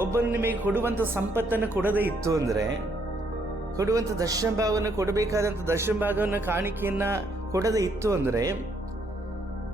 ಒಬ್ಬನು ನಿಮಗೆ ಕೊಡುವಂತ ಸಂಪತ್ತನ್ನು ಕೊಡದೇ ಇತ್ತು ಅಂದ್ರೆ ಭಾಗವನ್ನು ಕೊಡಬೇಕಾದಂತ ದರ್ಶನ ಭಾಗವನ್ನು ಕಾಣಿಕೆಯನ್ನ ಕೊಡದೇ ಇತ್ತು ಅಂದ್ರೆ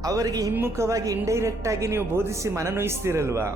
ಅವರಿಗೆ ಹಿಮ್ಮುಖವಾಗಿ ಇಂಡೈರೆಕ್ಟ್ ಆಗಿ ನೀವು ಬೋಧಿಸಿ ಮನನೊಯಿಸ್ತಿರಲ್ವಾ?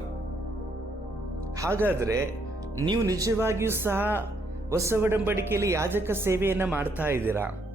ಹಾಗಾದ್ರೆ ನೀವು ನಿಜವಾಗಿಯೂ ಸಹ ಹೊಸ ಒಡಂಬಡಿಕೆಯಲ್ಲಿ ಯಾಜಕ ಸೇವೆಯನ್ನ ಮಾಡ್ತಾ ಇದ್ದೀರಾ?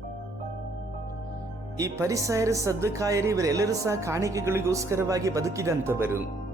ಈ ಪರಿಸಾಯರ, ಸದ್ದುಕಾಯರಿ ಇವರೆಲ್ಲರೂ ಸಹ ಕಾಣಿಕೆಗಳಿಗೋಸ್ಕರವಾಗಿ ಬದುಕಿದಂಥವರು.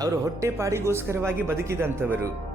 ಅವರು ಹೊಟ್ಟೆಪಾಡಿಗೋಸ್ಕರವಾಗಿ ಬದುಕಿದಂಥವರು.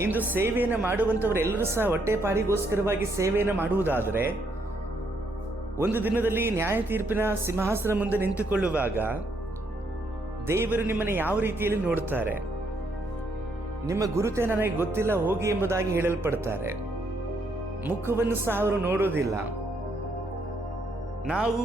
ಇಂದು ಸೇವೆಯನ್ನು ಮಾಡುವಂಥವರೆಲ್ಲರೂ ಸಹ ಹೊಟ್ಟೆಪಾಡಿಗೋಸ್ಕರವಾಗಿ ಸೇವೆಯನ್ನು ಮಾಡುವುದಾದರೆ, ಒಂದು ದಿನದಲ್ಲಿ ನ್ಯಾಯ ತೀರ್ಪಿನ ಸಿಂಹಾಸನ ಮುಂದೆ ನಿಂತುಕೊಳ್ಳುವಾಗ ದೇವರು ನಿಮ್ಮನ್ನು ಯಾವ ರೀತಿಯಲ್ಲಿ ನೋಡುತ್ತಾರೆ ನಿಮ್ಮ ಗುರುತೆ ನನಗೆ ಗೊತ್ತಿಲ್ಲ, ಹೋಗಿ ಎಂಬುದಾಗಿ ಹೇಳಲ್ಪಡ್ತಾರೆ. ಮುಖವನ್ನು ಸಹ ಅವರು ನೋಡೋದಿಲ್ಲ. ನಾವು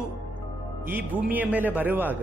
ಈ ಭೂಮಿಯ ಮೇಲೆ ಬರುವಾಗ,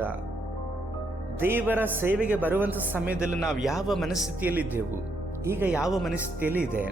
ದೇವರ ಸೇವೆಗೆ ಬರುವಂತ ಸಮಯದಲ್ಲಿ ನಾವು ಯಾವ ಮನಸ್ಥಿತಿಯಲ್ಲಿದ್ದೆವು? ಈಗ ಯಾವ ಮನಸ್ಥಿತಿಯಲ್ಲಿ ಇದೆ?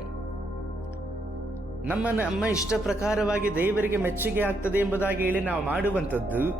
ನಮ್ಮ ನಮ್ಮ ಇಷ್ಟ ಪ್ರಕಾರವಾಗಿ ದೇವರಿಗೆ ಮೆಚ್ಚುಗೆ ಆಗ್ತದೆ ಎಂಬುದಾಗಿ ಹೇಳಿ ನಾವು ಮಾಡುವಂಥದ್ದು,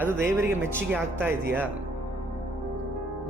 ಅದು ದೇವರಿಗೆ ಮೆಚ್ಚುಗೆ ಆಗ್ತಾ ಇದೆಯಾ?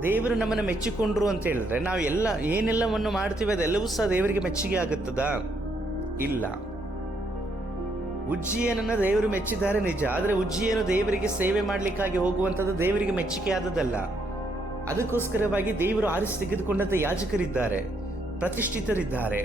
ದೇವರು ನಮ್ಮನ್ನು ಮೆಚ್ಚಿಕೊಂಡ್ರು ಅಂತ ಹೇಳಿದ್ರೆ ನಾವು ಎಲ್ಲ, ಏನೆಲ್ಲವನ್ನು ಮಾಡ್ತೀವಿ ಅದೆಲ್ಲವೂ ಸಹ ದೇವರಿಗೆ ಮೆಚ್ಚುಗೆ ಆಗುತ್ತದಾ? ಇಲ್ಲ. ಉಜ್ಜಿಯನನ್ನ ದೇವರು ಮೆಚ್ಚಿದ್ದಾರೆ ನಿಜ, ಆದರೆ ಉಜ್ಜಿಯನು ದೇವರಿಗೆ ಸೇವೆ ಮಾಡಲಿಕ್ಕಾಗಿ ಹೋಗುವಂಥದ್ದು ದೇವರಿಗೆ ಮೆಚ್ಚುಗೆ ಆದದಲ್ಲ ಅದಕ್ಕೋಸ್ಕರವಾಗಿ ದೇವರು ಆರಿಸಿ ತೆಗೆದುಕೊಂಡಂತ ಯಾಜಕರಿದ್ದಾರೆ, ಪ್ರತಿಷ್ಠಿತರಿದ್ದಾರೆ.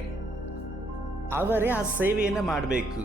ಅವರೇ ಆ ಸೇವೆಯನ್ನು ಮಾಡಬೇಕು.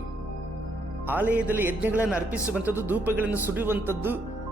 ಆಲಯದಲ್ಲಿ ಯಜ್ಞಗಳನ್ನು ಅರ್ಪಿಸುವಂಥದ್ದು, ಧೂಪಗಳನ್ನು ಸುಡುವಂಥದ್ದು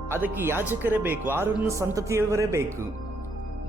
ಅದಕ್ಕೆ ಯಾಜಕರೇ ಬೇಕು ಆರನ್ನು ಸಂತತಿಯವರೇ ಬೇಕು.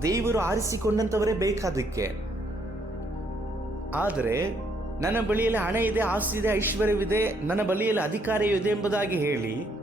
ದೇವರು ಆರಿಸಿಕೊಂಡಂತವರೇ ಬೇಕಾದಕ್ಕೆ. ಆದರೆ ನನ್ನ ಬಳಿಯಲ್ಲಿ ಹಣ ಇದೆ, ಆಸ್ತಿ ಇದೆ, ಐಶ್ವರ್ಯವಿದೆ, ನನ್ನ ಬಳಿಯಲ್ಲಿ ಇದೆ ಎಂಬುದಾಗಿ ಹೇಳಿ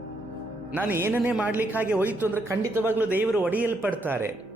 ನಾನು ಏನನ್ನೇ ಮಾಡ್ಲಿಕ್ಕಾಗಿ ಹೋಯಿತು ಅಂದರೆ ಖಂಡಿತವಾಗ್ಲೂ ದೇವರು ಒಡೆಯಲ್ಪಡ್ತಾರೆ.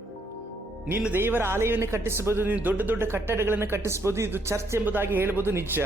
ನೀನು ದೇವರ ಆಲಯವನ್ನು ಕಟ್ಟಿಸಬಹುದು, ನೀನು ದೊಡ್ಡ ದೊಡ್ಡ ಕಟ್ಟಡಗಳನ್ನು ಕಟ್ಟಿಸಬಹುದು, ಇದು ಚರ್ಚ್ ಎಂಬುದಾಗಿ ಹೇಳ್ಬೋದು ನಿಜ.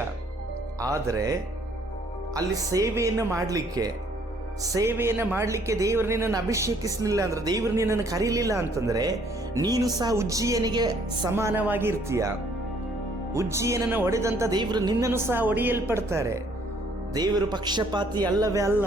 ಆದರೆ ಅಲ್ಲಿ ಸೇವೆಯನ್ನು ಮಾಡಲಿಕ್ಕೆ ಸೇವೆಯನ್ನು ಮಾಡಲಿಕ್ಕೆ ದೇವರು ನಿನ್ನನ್ನು ಅಭಿಷೇಕಿಸಲಿಲ್ಲ ಅಂದ್ರೆ ದೇವರು ನಿನ್ನನ್ನು ಕರೀಲಿಲ್ಲ ಅಂತಂದ್ರೆ ನೀನು ಸಹ ಉಜ್ಜಿಯನಿಗೆ ಸಮಾನವಾಗಿ ಇರ್ತೀಯ. ಉಜ್ಜಿಯನನ್ನು ಒಡೆದಂತ ದೇವರು ನಿನ್ನನ್ನು ಸಹ ಒಡೆಯಲ್ಪಡ್ತಾರೆ. ದೇವರು ಪಕ್ಷಪಾತಿ ಅಲ್ಲವೇ ಅಲ್ಲ.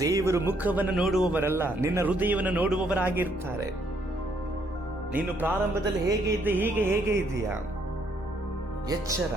ದೇವರು ಮುಖವನ್ನು ನೋಡುವವರಲ್ಲ, ನಿನ್ನ ಹೃದಯವನ್ನು ನೋಡುವವರಾಗಿರ್ತಾರೆ. ನೀನು ಪ್ರಾರಂಭದಲ್ಲಿ ಹೇಗೆ ಇದ್ದೆ, ಹೀಗೆ ಹೇಗೆ ಇದೆಯಾ ಎಚ್ಚರ.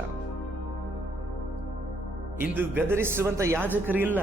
ಇಂದು ಗದರಿಸುವಂತ ಯಾಜಕರಿಲ್ಲ,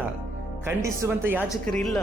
ಖಂಡಿಸುವಂತ ಯಾಜಕರಿಲ್ಲ,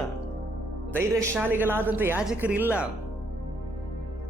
ಧೈರ್ಯಶಾಲಿಗಳಾದಂತ ಯಾಜಕರಿಲ್ಲ.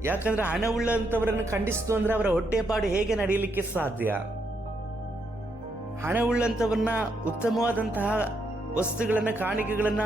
ಯಾಕಂದ್ರೆ ಹಣವುಳ್ಳಂತವರನ್ನು ಖಂಡಿಸ್ತು ಅಂದ್ರೆ ಅವರ ಹೊಟ್ಟೆಪಾಡು ಹೇಗೆ ನಡೆಯಲಿಕ್ಕೆ ಸಾಧ್ಯ? ಹಣವುಳ್ಳಂತವನ್ನ ಉತ್ತಮವಾದಂತಹ ವಸ್ತುಗಳನ್ನ, ಕಾಣಿಕೆಗಳನ್ನ,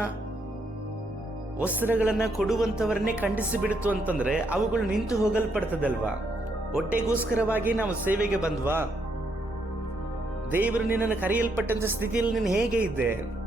ವಸ್ತ್ರಗಳನ್ನ ಕೊಡುವಂತವರನ್ನೇ ಖಂಡಿಸಿ ಬಿಡುತ್ತು ಅಂತಂದ್ರೆ ಅವುಗಳು ನಿಂತು ಹೋಗಲ್ಪಡ್ತದಲ್ವಾ? ಹೊಟ್ಟೆಗೋಸ್ಕರವಾಗಿ ನಾವು ಸೇವೆಗೆ ಬಂದ್ವಾ? ದೇವರು ನಿನ್ನನ್ನು ಕರೆಯಲ್ಪಟ್ಟಂತ ಸ್ಥಿತಿಯಲ್ಲಿ ನೀನು ಹೇಗೆ ಇದ್ದೆ?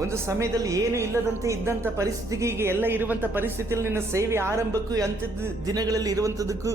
ಒಂದು ಸಮಯದಲ್ಲಿ ಏನು ಇಲ್ಲದಂತೆ ಇದ್ದಂತ ಪರಿಸ್ಥಿತಿಗೆ ಈಗ ಎಲ್ಲ ಇರುವಂತ ಪರಿಸ್ಥಿತಿಯಲ್ಲಿ ನಿನ್ನ ಸೇವೆ ಆರಂಭಕ್ಕೂ ಅಂತ್ಯದ ದಿನಗಳಲ್ಲಿ ಇರುವಂತದಕ್ಕೂ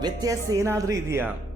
ವ್ಯತ್ಯಾಸ ಏನಾದರೂ ಇದೆಯಾ?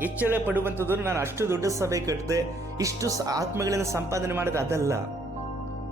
ಹೆಚ್ಚಳ ಪಡುವಂಥದ್ದು ನಾನು ಅಷ್ಟು ದೊಡ್ಡ ಸಭೆ ಕಟ್ಟಿದೆ, ಇಷ್ಟು ಆತ್ಮಗಳನ್ನು ಸಂಪಾದನೆ ಮಾಡೋದು, ಅದಲ್ಲ.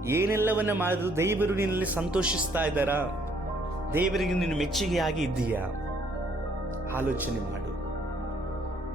ಏನೆಲ್ಲವನ್ನ ಮಾಡಿದ್ರು ದೇವರು ನಿನ್ನಲ್ಲಿ ಸಂತೋಷಿಸ್ತಾ ಇದ್ದಾರಾ? ದೇವರಿಗೆ ನೀನು ಮೆಚ್ಚುಗೆಯಾಗಿ ಇದ್ದೀಯಾ? ಆಲೋಚನೆ ಮಾಡು.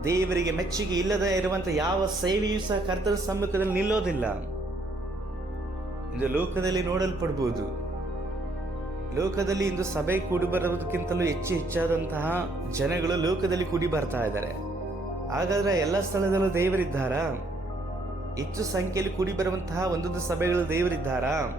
ದೇವರಿಗೆ ಮೆಚ್ಚುಗೆ ಇಲ್ಲದೆ ಇರುವಂತ ಯಾವ ಸೇವೆಯೂ ಸಹ ಕರ್ತನ ಸಮ್ಮುಖದಲ್ಲಿ ನಿಲ್ಲೋದಿಲ್ಲ. ಇದು ಲೋಕದಲ್ಲಿ ನೋಡಲ್ಪಡ್ಬೋದು. ಲೋಕದಲ್ಲಿ ಇಂದು ಸಭೆ ಕೂಡಿ ಬರೋದಕ್ಕಿಂತಲೂ ಹೆಚ್ಚು ಹೆಚ್ಚಾದಂತಹ ಜನಗಳು ಲೋಕದಲ್ಲಿ ಕೂಡಿ ಬರ್ತಾ ಇದ್ದಾರೆ. ಹಾಗಾದ್ರೆ ಎಲ್ಲ ಸ್ಥಳದಲ್ಲೂ ದೇವರಿದ್ದಾರಾ? ಹೆಚ್ಚು ಸಂಖ್ಯೆಯಲ್ಲಿ ಕೂಡಿ ಬರುವಂತಹ ಒಂದೊಂದು ಸಭೆಗಳು ದೇವರಿದ್ದಾರಾ?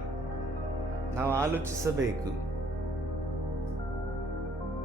ನಾವು ಆಲೋಚಿಸಬೇಕು.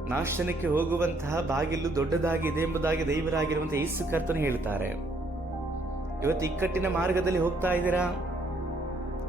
ನಾಶನಕ್ಕೆ ಹೋಗುವಂತಹ ಬಾಗಿಲು ದೊಡ್ಡದಾಗಿದೆ ಎಂಬುದಾಗಿ ದೇವರಾಗಿರುವಂತಹ ಯೇಸು ಕರ್ತನು ಹೇಳ್ತಾರೆ ಇವತ್ತು ಇಕ್ಕಟ್ಟಿನ ಮಾರ್ಗದಲ್ಲಿ ಹೋಗ್ತಾ ಇದ್ದೀರಾ?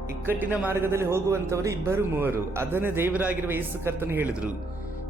ಇಕ್ಕಟ್ಟಿನ ಮಾರ್ಗದಲ್ಲಿ ಹೋಗುವಂತವರು ಇಬ್ಬರು ಮೂವರು. ಅದನ್ನೇ ದೇವರಾಗಿರುವ ಯೇಸು ಕರ್ತನು ಹೇಳಿದ್ರು.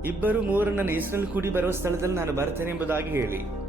ಇಬ್ಬರು ಮೂವರು ನನ್ನ ಹೆಸರಲ್ಲಿ ಕೂಡಿ ಬರುವ ಸ್ಥಳದಲ್ಲಿ ನಾನು ಬರ್ತೇನೆ ಎಂಬುದಾಗಿ ಹೇಳಿ.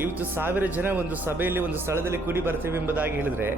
ಇವತ್ತು ಸಾವಿರ ಜನ ಒಂದು ಸಭೆಯಲ್ಲಿ ಒಂದು ಸ್ಥಳದಲ್ಲಿ ಕೂಡಿ ಬರ್ತೇವೆ ಎಂಬುದಾಗಿ ಹೇಳಿದ್ರೆ,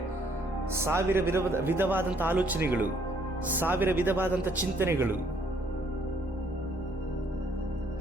ಸಾವಿರ ವಿಧವಾದಂತ ಆಲೋಚನೆಗಳು, ಸಾವಿರ ವಿಧವಾದಂತ ಚಿಂತನೆಗಳು.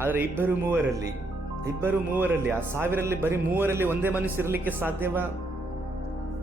ಆದರೆ ಇಬ್ಬರು ಮೂವರಲ್ಲಿ ಇಬ್ಬರು ಮೂವರಲ್ಲಿ, ಆ ಸಾವಿರಲ್ಲಿ ಬರೀ ಮೂವರಲ್ಲಿ ಒಂದೇ ಮನಸ್ಸಿರಲಿಕ್ಕೆ ಸಾಧ್ಯವಾ?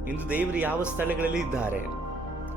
ಇಂದು ದೇವರು ಯಾವ ಸ್ಥಳಗಳಲ್ಲಿ ಇದ್ದಾರೆ?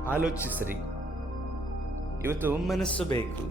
ಆಲೋಚಿಸಿರಿ. ಇವತ್ತು ಒಮ್ಮನಸ್ಸು ಬೇಕು.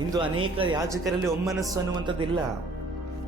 ಇಂದು ಅನೇಕ ಯಾಜಕರಲ್ಲಿ ಒಮ್ಮನಸ್ಸು ಅನ್ನುವಂಥದ್ದಿಲ್ಲ.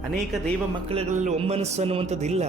ಅನೇಕ ದೈವ ಮಕ್ಕಳುಗಳಲ್ಲಿ ಒಮ್ಮನಸ್ಸು ಅನ್ನುವಂಥದ್ದಿಲ್ಲ.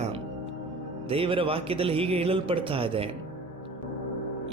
ದೇವರ ವಾಕ್ಯದಲ್ಲಿ ಹೀಗೆ ಹೇಳಲ್ಪಡ್ತಾ ಇದೆ.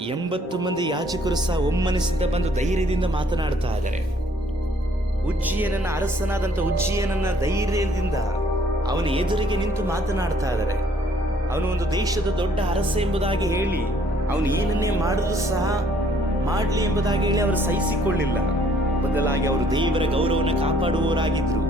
ಎಂಬತ್ತು ಮಂದಿ ಯಾಜಕರು ಸಹ ಒಮ್ಮನಸ್ಸಿಂದ ಬಂದು ಧೈರ್ಯದಿಂದ ಮಾತನಾಡ್ತಾ ಇದ್ದಾರೆ. ಉಜ್ಜಿಯನನ್ನ ಅರಸನಾದಂಥ ಉಜ್ಜಿಯನನ್ನ ಧೈರ್ಯದಿಂದ ಅವನ ಎದುರಿಗೆ ನಿಂತು ಮಾತನಾಡ್ತಾ ಇದ್ದಾರೆ. ಅವನು ಒಂದು ದೇಶದ ದೊಡ್ಡ ಅರಸ ಎಂಬುದಾಗಿ ಹೇಳಿ ಅವನು ಏನನ್ನೇ ಮಾಡಿದ್ರು ಸಹ ಮಾಡಲಿ ಎಂಬುದಾಗಿ ಹೇಳಿ ಅವರು ಸಹಿಸಿಕೊಳ್ಳಿಲ್ಲ. ಬದಲಾಗಿ ಅವರು ದೇವರ ಗೌರವನ ಕಾಪಾಡುವವರಾಗಿದ್ರು.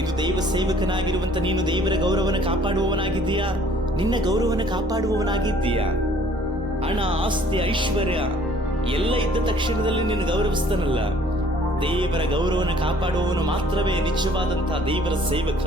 ಇಂದು ದೈವ ಸೇವಕನಾಗಿರುವಂತ ನೀನು ದೇವರ ಗೌರವನ ಕಾಪಾಡುವವನಾಗಿದ್ದೀಯಾ? ನಿನ್ನ ಗೌರವನ ಕಾಪಾಡುವವನಾಗಿದ್ದೀಯಾ? ಹಣ, ಆಸ್ತಿ, ಐಶ್ವರ್ಯ ಎಲ್ಲ ಇದ್ದ ತಕ್ಷಣದಲ್ಲಿ ನೀನು ಗೌರವಿಸ್ತಾನಲ್ಲ. ದೇವರ ಗೌರವನ ಕಾಪಾಡುವವನು ಮಾತ್ರವೇ ನಿಜವಾದಂತಹ ದೇವರ ಸೇವಕ.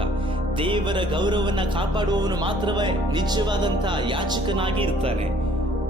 ದೇವರ ಗೌರವನ ಕಾಪಾಡುವವನು ಮಾತ್ರವೇ ನಿಜವಾದಂತಹ ಯಾಚಕನಾಗಿ ಇರ್ತಾನೆ.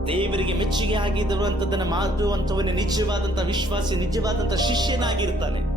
ದೇವರಿಗೆ ಮೆಚ್ಚುಗೆ ಆಗಿರುವಂತದನ್ನ ಮಾಡುವಂತವನೇ ನಿಜವಾದಂತಹ ವಿಶ್ವಾಸಿ ನಿಜವಾದಂತಹ ಶಿಷ್ಯನಾಗಿರ್ತಾನೆ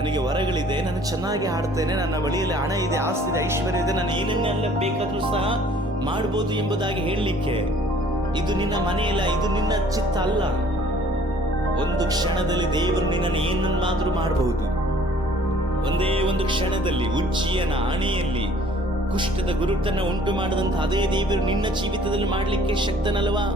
ನನಗೆ ವರಗಳಿದೆ, ನಾನು ಚೆನ್ನಾಗಿ ಆಡ್ತೇನೆ ನನ್ನ ಬಳಿಯಲ್ಲಿ ಹಣ ಇದೆ, ಆಸ್ತಿ ಇದೆ, ಐಶ್ವರ್ಯ ಇದೆ, ನಾನು ಏನನ್ನೆಲ್ಲ ಬೇಕಾದರೂ ಸಹ ಮಾಡ್ಬೋದು ಎಂಬುದಾಗಿ ಹೇಳಲಿಕ್ಕೆ ಇದು ನಿನ್ನ ಮನೆಯಲ್ಲ ಇದು ನಿನ್ನ ಚಿತ್ತ ಅಲ್ಲ. ಒಂದು ಕ್ಷಣದಲ್ಲಿ ದೇವರು ನಿನ್ನನ್ನು ಏನನ್ನಾದರೂ ಮಾಡಬಹುದು ಒಂದೇ ಒಂದು ಕ್ಷಣದಲ್ಲಿ, ಉಜ್ಜಿಯನ, ಅಣೆಯಲ್ಲಿ, ಕುಷ್ಠದ ಗುರುತನ್ನು ಉಂಟು ಮಾಡದಂತ ಅದೇ ದೇವರು ನಿನ್ನ ಜೀವಿತದಲ್ಲಿ ಮಾಡಲಿಕ್ಕೆ ಶಕ್ತನಲ್ವಾ?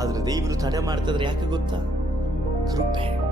ಆದ್ರೆ ದೇವರು ತಡೆ ಮಾಡ್ತಿದ್ರೆ ಯಾಕೆ ಗೊತ್ತಾ? ಕೃಪೆ.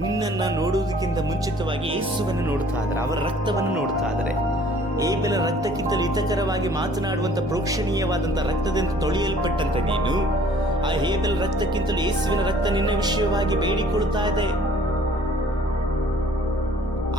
ನಿನ್ನನ್ನ ನೋಡುವುದಕ್ಕಿಂತ ಮುಂಚಿತವಾಗಿ ಯೇಸುವನ್ನು ನೋಡ್ತಾ ಇದ್ದಾರೆ, ಅವರ ರಕ್ತವನ್ನು ನೋಡ್ತಾ ಇದ್ದಾರೆ. ಏಬೆಲ ರಕ್ತಕ್ಕಿಂತಲೂ ಹಿತಕರವಾಗಿ ಮಾತನಾಡುವಂತ ಪ್ರೋಕ್ಷಣೀಯವಾದಂತ ರಕ್ತದಿಂದ ತೊಳೆಯಲ್ಪಟ್ಟಂತ ನೀನು. ಆ ಹೇಬೆಲ್ ರಕ್ತಕ್ಕಿಂತಲೂ ಯೇಸುವಿನ ರಕ್ತ ನಿನ್ನ ವಿಷಯವಾಗಿ ಬೇಡಿಕೊಳ್ತಾ ಇದೆ.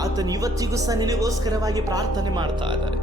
ಆತನ ಇವತ್ತಿಗೂ ಸಹ ನಿನಗೋಸ್ಕರವಾಗಿ ಪ್ರಾರ್ಥನೆ ಮಾಡ್ತಾ ಇದ್ದಾರೆ.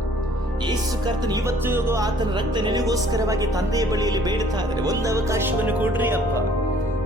ಯೇಸು ಕರ್ತನ ಇವತ್ತಿಗೂ ಆತನ ರಕ್ತ ನಿನಗೋಸ್ಕರವಾಗಿ ತಂದೆಯ ಬಳಿಯಲ್ಲಿ ಬೇಡ್ತಾ ಇದ್ದಾರೆ. ಒಂದು ಅವಕಾಶವನ್ನು ಕೊಡ್ರಿ ಅಪ್ಪ.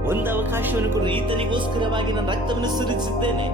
ಒಂದು ಅವಕಾಶವನ್ನು ಕೊಡು. ಈತನಿಗೋಸ್ಕರವಾಗಿ ನಾನು ರಕ್ತವನ್ನು ಸುರಿಸಿದ್ದೇನೆ.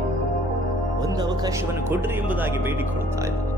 ಒಂದು ಅವಕಾಶವನ್ನು ಕೊಡ್ರಿ ಎಂಬುದಾಗಿ ಬೇಡಿಕೊಳ್ತಾ ಇದ್ದಾರೆ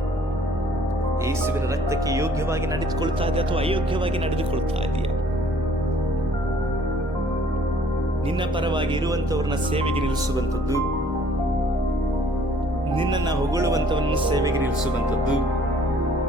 ಯೇಸುವಿನ ರಕ್ತಕ್ಕೆ ಯೋಗ್ಯವಾಗಿ ನಡೆದುಕೊಳ್ತಾ ಇದೆಯಾ ಅಥವಾ ಅಯೋಗ್ಯವಾಗಿ ನಡೆದುಕೊಳ್ತಾ ಇದೆಯಾ ನಿನ್ನ ಪರವಾಗಿ ಇರುವಂತವ್ರನ್ನ ಸೇವೆಗೆ ನಿಲ್ಲಿಸುವಂಥದ್ದು. ನಿನ್ನನ್ನು ಹೊಗಳುವಂಥವನ್ನ ಸೇವೆಗೆ ನಿಲ್ಲಿಸುವಂಥದ್ದು.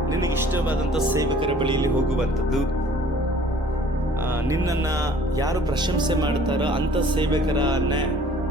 ನಿನಗಿಷ್ಟವಾದಂಥ ಸೇವಕರ ಬಳಿಯಲ್ಲಿ ಹೋಗುವಂಥದ್ದು. ನಿನ್ನನ್ನ ಯಾರು ಪ್ರಶಂಸೆ ಮಾಡ್ತಾರೋ ಅಂತ ಸೇವಕರನ್ನೇ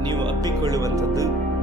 ನೀವು ಅಪ್ಪಿಕೊಳ್ಳುವಂಥದ್ದು.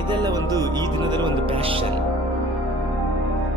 ಇದೆಲ್ಲ ಒಂದು ಈ ದಿನದಲ್ಲಿ ಒಂದು ಪ್ಯಾಷನ್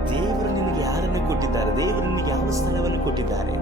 ದೇವರು ನಿನಗೆ ಯಾರನ್ನು ಕೊಟ್ಟಿದ್ದಾರೆ? ದೇವರು ನಿನಗೆ ಯಾವ ಸ್ಥಳವನ್ನು ಕೊಟ್ಟಿದ್ದಾರೆ?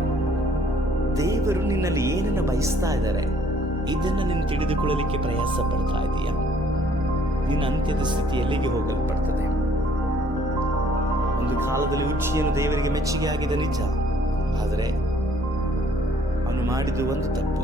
ದೇವರು ನಿನ್ನಲ್ಲಿ ಏನನ್ನ ಬಯಸ್ತಾ ಇದ್ದಾರೆ? ಇದನ್ನು ನೀನು ತಿಳಿದುಕೊಳ್ಳಲಿಕ್ಕೆ ಪ್ರಯಾಸ ಪಡ್ತಾ ಇದೀಯಾ? ನಿನ್ನ ಅಂತ್ಯದ ಸ್ಥಿತಿ ಎಲ್ಲಿಗೆ ಹೋಗಲ್ಪಡ್ತದೆ? ಒಂದು ಕಾಲದಲ್ಲಿ ಉಚ್ಚಿಯನ್ನು ದೇವರಿಗೆ ಮೆಚ್ಚುಗೆ ಆಗಿದೆ ನಿಜ. ಆದರೆ ಮಾಡಿದ್ದು ಒಂದು ತಪ್ಪು.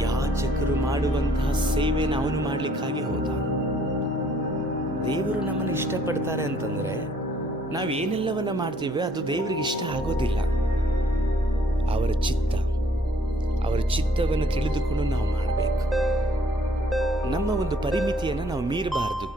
ಯಾಚಕರು ಮಾಡುವಂತಹ ಸೇವೆಯನ್ನು ಅವನು ಮಾಡಲಿಕ್ಕಾಗಿ ಹೋದ. ದೇವರು ನಮ್ಮನ್ನು ಇಷ್ಟಪಡ್ತಾರೆ ಅಂತಂದ್ರೆ ನಾವು ಏನೆಲ್ಲವನ್ನ ಮಾಡ್ತೀವಿ ಅದು ದೇವರಿಗೆ ಇಷ್ಟ ಆಗೋದಿಲ್ಲ. ಅವರ ಚಿತ್ತ, ಅವರ ಚಿತ್ತವನ್ನು ತಿಳಿದುಕೊಂಡು ನಾವು ಮಾಡಬೇಕು. ನಮ್ಮ ಒಂದು ಪರಿಮಿತಿಯನ್ನು ನಾವು ಮೀರಬಾರದು.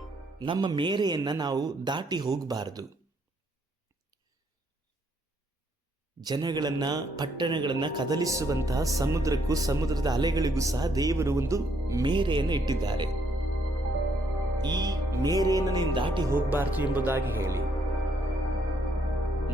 ನಮ್ಮ ಮೇರೆಯನ್ನು ನಾವು ದಾಟಿ ಹೋಗಬಾರದು. ಜನಗಳನ್ನ, ಪಟ್ಟಣಗಳನ್ನ ಕದಲಿಸುವಂತಹ ಸಮುದ್ರಕ್ಕೂ ಸಮುದ್ರದ ಅಲೆಗಳಿಗೂ ಸಹ ದೇವರು ಒಂದು ಮೇರೆಯನ್ನು ಇಟ್ಟಿದ್ದಾರೆ. ಈ ಮೇರೆಯನ್ನು ನೀನು ದಾಟಿ ಹೋಗಬಾರದು ಎಂಬುದಾಗಿ ಹೇಳಿ.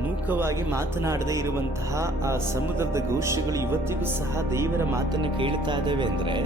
ಮೂಕವಾಗಿ ಮಾತನಾಡದೇ ಇರುವಂತಹ ಆ ಸಮುದ್ರದ ಗೋಷ್ಠಿಗಳು ಇವತ್ತಿಗೂ ಸಹ ದೇವರ ಮಾತನ್ನು ಕೇಳ್ತಾ ಇದ್ದೇವೆ ಅಂದ್ರೆ,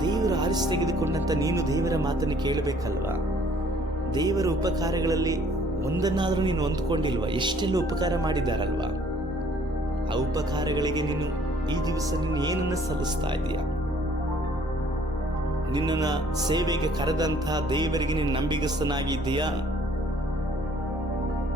ದೇವರು ಆರಿಸಿ ತೆಗೆದುಕೊಂಡಂತ ನೀನು ದೇವರ ಮಾತನ್ನು ಕೇಳಬೇಕಲ್ವಾ? ದೇವರ ಉಪಕಾರಗಳಲ್ಲಿ ಒಂದನ್ನಾದರೂ ನೀನು ಹೊಂದ್ಕೊಂಡಿಲ್ವಾ? ಎಷ್ಟೆಲ್ಲ ಉಪಕಾರ ಮಾಡಿದಾರಲ್ವಾ? ಆ ಉಪಕಾರಗಳಿಗೆ ನೀನು ಈ ದಿವಸ ನೀನು ಏನನ್ನ ಸಲ್ಲಿಸ್ತಾ ಇದೀಯಾ? ನಿನ್ನನ್ನು ಸೇವೆಗೆ ಕರೆದಂತಹ ದೇವರಿಗೆ ನೀನು ನಂಬಿಗಸ್ತನಾಗಿದ್ದೀಯಾ?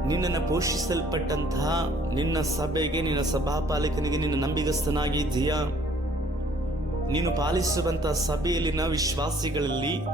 ನಿನ್ನನ್ನು ಪೋಷಿಸಲ್ಪಟ್ಟಂತಹ ನಿನ್ನ ಸಭೆಗೆ, ನಿನ್ನ ಸಭಾಪಾಲಕನಿಗೆ ನಿನ್ನ ನಂಬಿಗಸ್ತನಾಗಿದ್ದೀಯಾ? ನೀನು ಪಾಲಿಸುವಂತಹ ಸಭೆಯಲ್ಲಿನ ವಿಶ್ವಾಸಿಗಳಲ್ಲಿ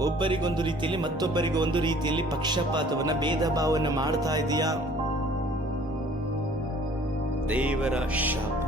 ಒಬ್ಬರಿಗೊಂದು ರೀತಿಯಲ್ಲಿ ಮತ್ತೊಬ್ಬರಿಗೆ ಒಂದು ರೀತಿಯಲ್ಲಿ ಪಕ್ಷಪಾತವನ್ನ, ಭೇದ ಭಾವವನ್ನು ಮಾಡ್ತಾ ಇದೆಯಾ? ದೇವರ ಶಾಪ,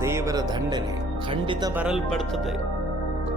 ದೇವರ ದಂಡನೆ ಖಂಡಿತ ಬರಲ್ಪಡ್ತದೆ.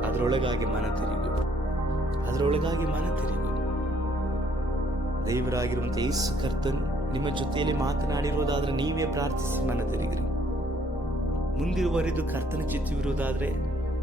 ಅದರೊಳಗಾಗಿ ಮನ ತಿರುಗು, ಅದರೊಳಗಾಗಿ ಮನ ತಿರುಗು. ದೇವರಾಗಿರುವಂತ ಯೇಸು ಕರ್ತನು ನಿಮ್ಮ ಜೊತೆಯಲ್ಲಿ ಮಾತನಾಡಿರುವುದಾದ್ರೆ ನೀವೇ ಪ್ರಾರ್ಥಿಸಿ ಮನ ತಿರುಗಿರಿ. ಮುಂದಿರುವರಿದು ಕರ್ತನ ಚಿತ್ತವಿರುವುದಾದ್ರೆ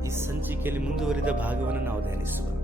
ಈ ಸಂಚಿಕೆಯಲ್ಲಿ ಮುಂದುವರಿದ ಭಾಗವನ್ನು ನಾವು ಧ್ಯಾನಿಸುವ.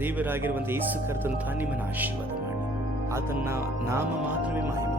ದೇವರಾಗಿರುವಂತ ಯೇಸು ಕರ್ತನು ತಾನು ನಿಮ್ಮನ್ನು ಆಶೀರ್ವಾದ ಮಾಡಿ ಆತನ ನಾಮ ಮಾತ್ರವೇ ಮಾಹಿತಿ.